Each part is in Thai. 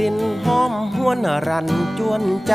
ลิ่นหอมหวนรันจวนใจ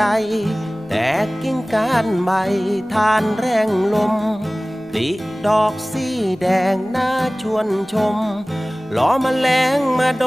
แต่กิ่งก้านใบทานแรงลมปลิดอกสีแดงน่าชวนชมล้อมแมลงมาโด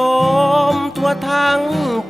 มทั่วทั้ง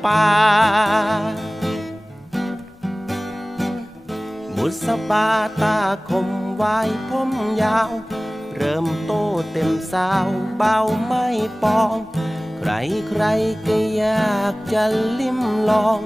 ป่า บุษบาตาคมวายผมยาว เริ่มโตเต็มสาวเบาไม่ปอง ใครใครก็อยากจะลิ้มลอง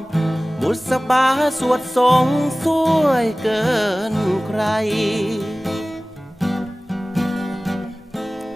บุษบาสวดทรงสวยเกินใคร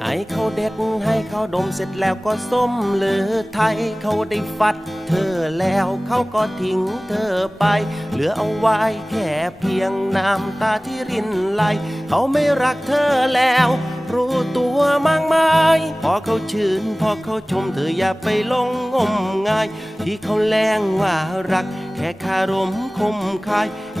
ให้เขาเด็ดให้เขาดมเสร็จแล้วก็ส้มเหลือไทยเขาได้ฟัดเธอแล้วเขาก็ทิ้งเธอไป เหลือเอาไว้แค่เพียงน้ำตาที่รินไหล เขาไม่รักเธอแล้ว รู้ตัวมากมาย พอเขาชื่น พอเขาชมเธออย่าไปหลงงมงาย ที่เขาแรงว่ารัก แค่คารมคมคาย เ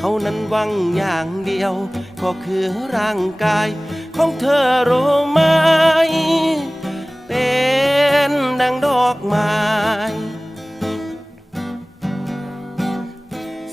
ขานั้นวังอย่างเดียว ก็คือร่างกาย ของเธอรู้ไหมเป็นดังดอกไม้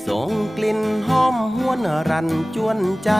ส่งกลิ่นหอมหวนรันจวนใจ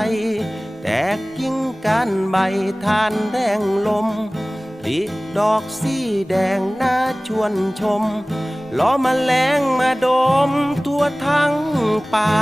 แตกกิ่งก้านใบทานแรงลมติดอกสีแดงน่าชวนชมล้อมาแมลงมาดมตัวทั้งป่า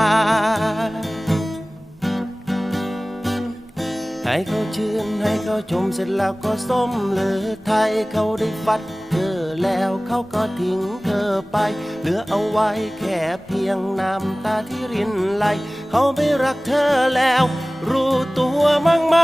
ให้เขาชื่นให้เขาชมเสร็จแล้วก็ส้มเหลือไทยเขาได้ฟัดเธอแล้วเขาก็ทิ้งเธอไป เหลือเอาไว้แค่เพียงน้ำตาที่รินไหลเขาไม่รักเธอแล้ว รู้ตัวมั้งไหม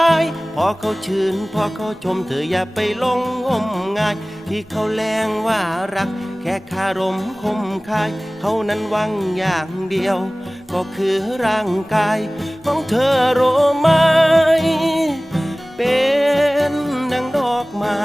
พอเขาชื่นพอเขาชมเธออย่าไปหลงงมงาย ที่เขาแรงว่ารัก แค่คารมคมคาย เขานั้นวังอย่างเดียว ก็คือร่างกาย ของเธอรู้ไหมเป็นดังดอกไม้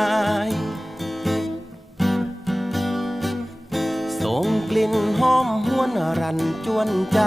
ส่งกลิ่นหอมหวนรันจวนใจ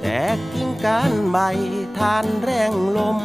แต่กิ่งกานใบทานแรงลม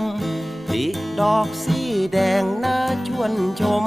ผลิดอกสีแดงน่าชวนชม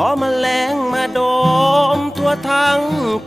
ล้อมแมลงมาโดมทั่วทั้ง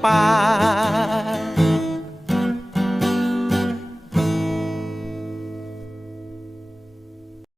ป่า